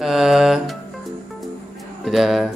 Eh, Dadah.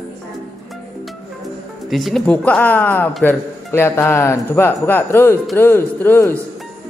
Di sini buka ah, biar kelihatan. Coba buka terus, terus, terus.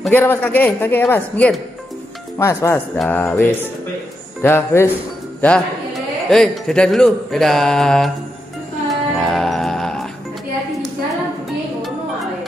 Minggir mas kaki, kaki ya mas, minggir. Mas, mas, dah wis, dah wis, dah. Eh, dadah dulu, dadah. Nah, Hati-hati di jalan, piye ngono ae.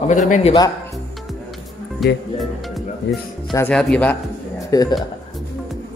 kami termin gitu pak. Nggih. Yes, sehat-sehat gitu pak.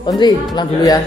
Om Tri, pulang dulu ya.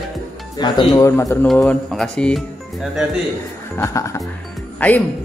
Matur nuwun, matur nuwun. Makasih. Hati-hati. Aim.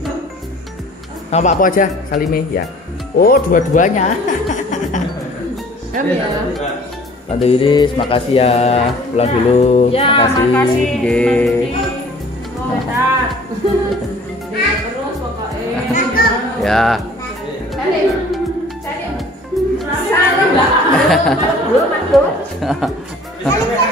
Sama Pak Po aja, Salimi ya. Oh, dua-duanya. Am ya. Tante Iris, makasih ya. Pulang dulu. Ya, makasih. makasih. Nggih. Pokoknya. Ya.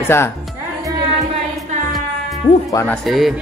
Bisa. Uh, panas sih.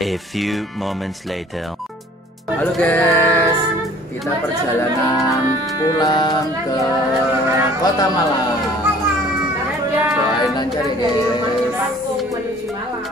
A few moments later. Halo guys, kita perjalanan pulang ke Kota Malang. Doain lancar ya guys.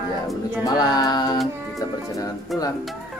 Ya menuju Malang, kita perjalanan pulang.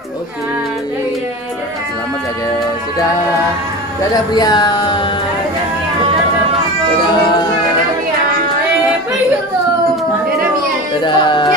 Oke, Selamat- selamat ya guys. Dadah, dadah Brian. Dadah. Dadah.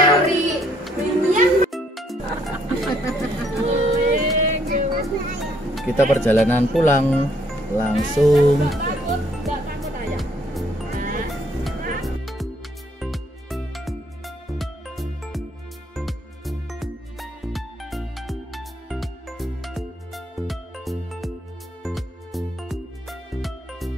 Kita perjalanan pulang langsung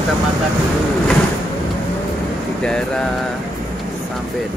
kita makan dulu di daerah Sampen.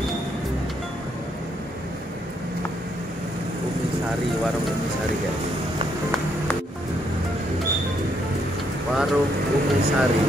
Umisari, warung Umisari guys. Warung Umisari.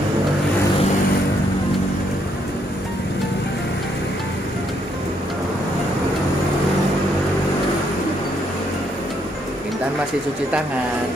Intan masih cuci tangan.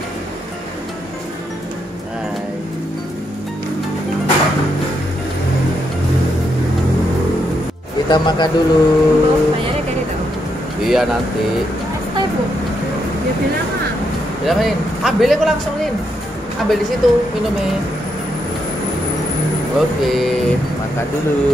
Kita makan dulu. Bayarnya gitu. Iya nanti. Bu. Dia bilang ah. Bilangin, ambilnya kok langsung Lin. Ambil di situ minumnya. Oke, makan dulu.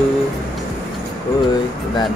Woi, bentar.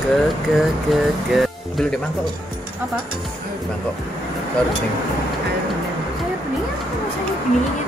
Ke ke ke ke. Ambil di mangkok. Apa? Di mangkok. Harus nih. Saya bening saya bening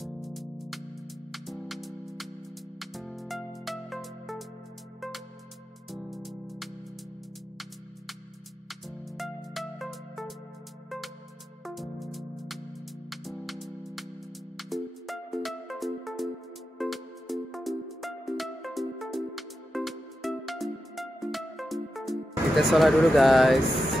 Kita sholat dulu guys.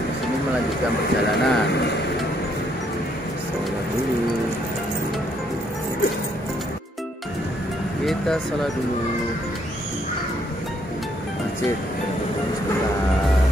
Di sini melanjutkan perjalanan. Sholat dulu. Kita sholat dulu. Masjid. Sebentar.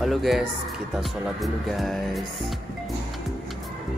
Halo guys, kita sholat dulu guys.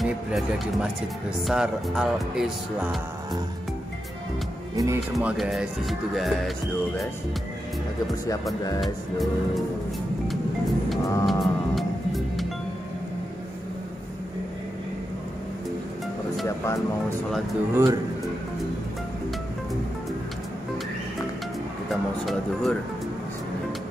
Ini berada di Masjid Besar Al Islam. Ini semua guys di situ guys, lo guys. Lagi persiapan guys, lo. Ah. Persiapan mau sholat duhur. Kita mau sholat duhur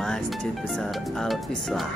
Masjid Besar Al Islam.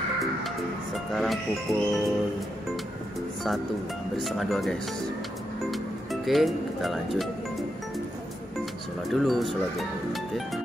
Sekarang pukul satu hampir setengah dua guys. Oke, kita lanjut. Sholat dulu, sholat dulu. Oke.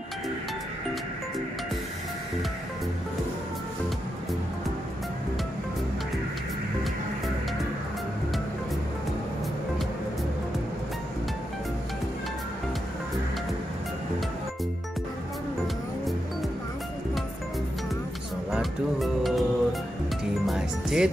Duhur di Masjid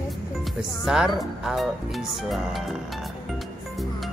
Besar Al Islam.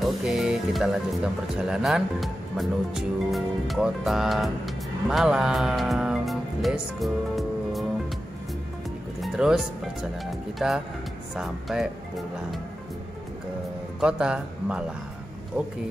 Oke, kita lanjutkan perjalanan menuju kota Malang. Let's go. Ikutin terus perjalanan kita sampai pulang ke kota Malang. Oke.